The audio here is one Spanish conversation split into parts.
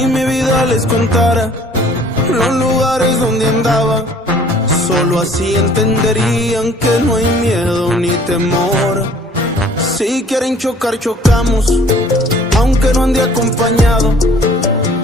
nunca les contara los lugares donde andaba. Solo así entenderían que no hay miedo ni temor. Si quieren chocar, chocamos, aunque no ande acompañado.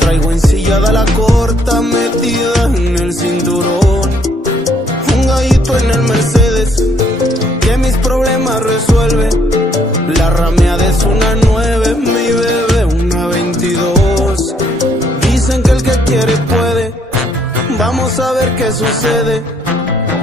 Traigo ensillada la corta metida en el cinturón. Un gallito en el Mercedes que mis problemas resuelve. La rameada es una Dicen que el que quiere puede. Vamos a ver qué sucede.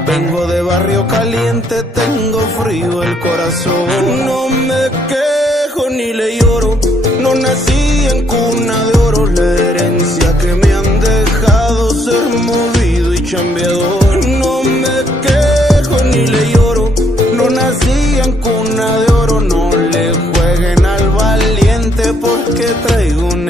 Vengo de barrio caliente, tengo frío el corazón. No me quejo ni le lloro. No nací en cuna de oro. La herencia que me han dejado ser movido y chambeador. No me quejo ni le lloro. No nací en cuna de oro. No le jueguen al valiente porque traigo un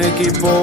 equipo.